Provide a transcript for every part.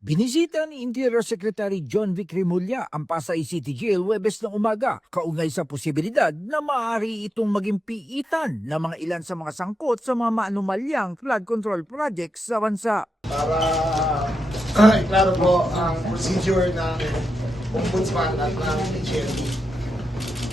Binisita ni Interior Secretary John Vic Rimulya ang Pasay City Jail Webes ng umaga kaugnay sa posibilidad na maaari itong maging piitan ng mga ilan sa mga sangkot sa mga maanumalyang flood control projects sa bansa. para uh, klaro po ang procedure ng ombudsman at ng PGMP.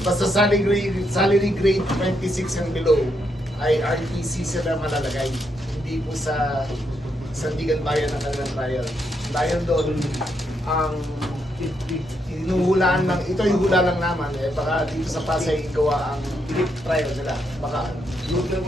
Basta salary grade, salary grade 26 and below ay RTC sila malalagay. Hindi po sa Sandigan Bayan ng kanilang trial. Dahil doon, ang inuhulaan lang, ito yung hula lang naman, eh, baka dito sa Pasay gawa ang trial nila. Baka,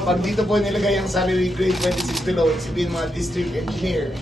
pag dito po nilagay ang salary grade 26 below, sabihin mga district engineer,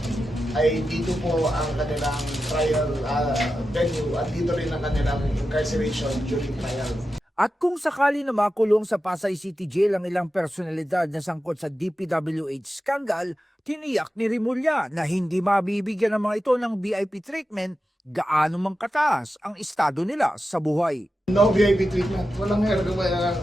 ay dito po ang kanilang trial ah, venue at dito rin ang kanilang incarceration during trial. At kung sakali na makulong sa Pasay City Jail ang ilang personalidad na sangkot sa DPWH scandal, tiniyak ni Rimulya na hindi mabibigyan ng mga ito ng VIP treatment gaano mang kataas ang estado nila sa buhay. No VIP treatment. Walang air uh,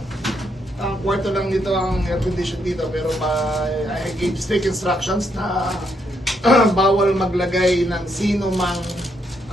ang kwarto lang dito ang air condition dito pero ma- I gave strict instructions na bawal maglagay ng sino mang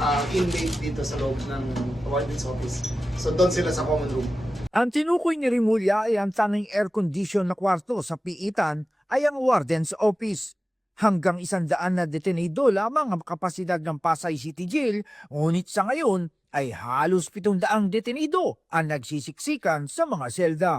ah, inmate dito sa loob ng warden's office. So doon sila sa common room. Ang tinukoy ni Rimulya ay ang tanging air condition na kwarto sa piitan ay ang warden's office. Hanggang isandaan na detenido lamang ang kapasidad ng Pasay City Jail, ngunit sa ngayon ay halos pitong daang detenido ang nagsisiksikan sa mga selda.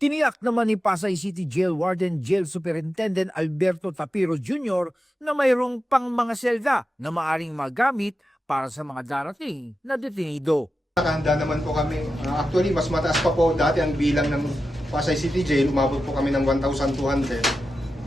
Tiniyak naman ni Pasay City Jail Warden Jail Superintendent Alberto Tapiro Jr. na mayroong pang mga selda na maaring magamit para sa mga darating na detenido. Nakahanda naman po kami. Uh, actually, mas mataas pa po dati ang bilang ng Pasay City Jail. Umabot po kami ng 1,200.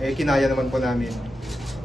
Eh, kinaya naman po namin.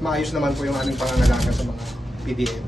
Maayos naman po yung aming pangangalaga sa mga PDM.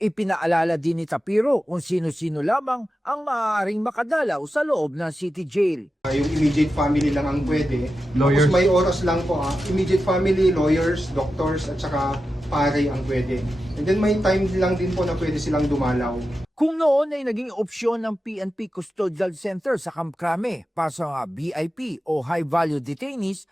Ipinaalala din ni Tapiro kung sino-sino lamang ang maaaring makadalaw sa loob ng City Jail. Uh, yung immediate family lang ang pwede. Lawyers. Tapos may oras lang po. ah. immediate family, lawyers, doctors, at saka pare ang pwede. And then may time lang din po na pwede silang dumalaw. Kung noon ay naging opsyon ng PNP Custodial Center sa Camp Crame para sa mga VIP o high-value detainees,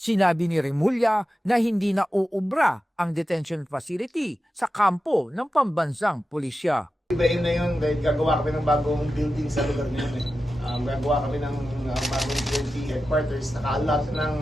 sinabi ni Remulla na hindi na uubra ang detention facility sa kampo ng pambansang pulisya. Ibahin na yun dahil gagawa kami ng bagong building sa lugar na yun eh. Um, gagawa kami ng uh, bagong PNP headquarters. Naka-allot ng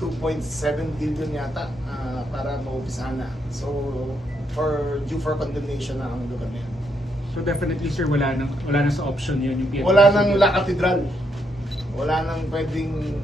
2.7 billion yata uh, para maumpisahan na. So, for due for condemnation na ang lugar na yun. So definitely sir, wala nang wala na sa option 'yun yung PNP. Wala nang La Catedral. Wala nang pwedeng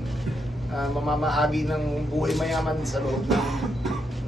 uh, mamamahagi ng buhay mayaman sa loob ng,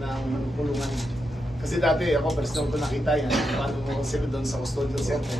ng kulungan. Kasi dati ako personal ko nakita yan, paano mo sila doon sa custodial center.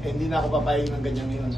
Eh, hindi na ako papayag ng ganyan yun.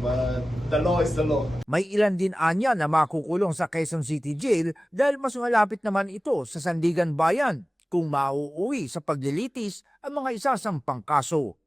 But the law is the law. May ilan din anya na makukulong sa Quezon City Jail dahil mas malapit naman ito sa Sandigan Bayan kung mauuwi sa paglilitis ang mga isasampang kaso.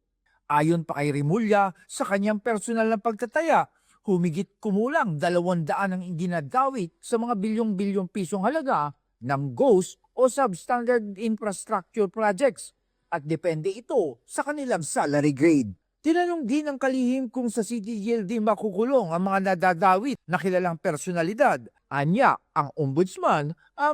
Ayon pa kay Rimulya, sa kanyang personal na pagtataya, humigit kumulang dalawang daan ang dinadawit sa mga bilyong-bilyong pisong halaga ng GHOST o Substandard Infrastructure Projects at depende ito sa kanilang salary grade. Tinanong din ng kalihim kung sa din makukulong ang mga nadadawit na kilalang personalidad. Anya, ang ombudsman ang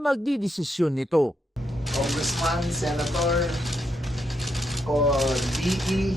magdidesisyon nito. Congressman, Senator, o DE,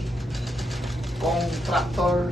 contractor,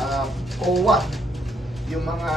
uh, COA, yung mga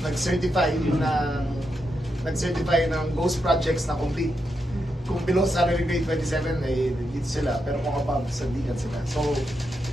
nag-certify ng nag-certify ng ghost projects na complete. Kung below salary grade 27, eh, dito sila. Pero kung above, sandigan sila. So,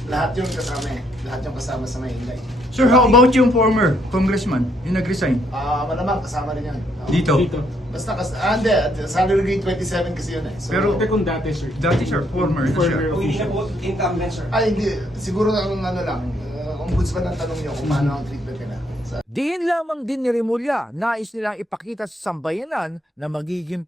lahat yung kasama eh. Lahat yung kasama sa may ingay. Sir, how about yung former congressman yung nag-resign? Ah, malamang kasama rin yan. Ah, Dito? Dito. Basta, kas ah, hindi. Salary grade 27 kasi yun eh. So, Pero- Pero kung dati sir. Dati sir, former na siya. Former Kung hindi na official. po incumbent, sir. Ay, hindi. Siguro ang ano lang, uh, ombudsman ang tanong niyo kung paano ang treatment nila. Sa, Diin lamang din ni Rimulya, nais nilang ipakita sa sambayanan na magiging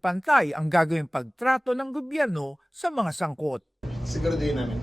pantay ang gagawing pagtrato ng gobyerno sa mga sangkot. siguro din namin.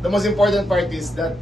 The most important part is that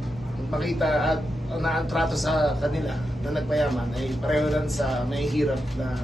makita at na ang sa kanila na nagpayaman ay pareho lang sa may hirap na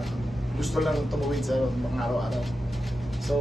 gusto lang tumuwid sa mga araw-araw. So,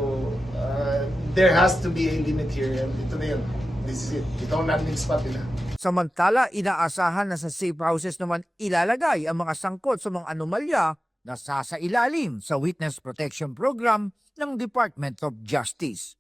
uh, there has to be a limit here and ito na yun. This is it. Ito ang landing spot nila. Samantala, inaasahan na sa safe houses naman ilalagay ang mga sangkot sa mga anomalya na sasailalim sa Witness Protection Program ng Department of Justice.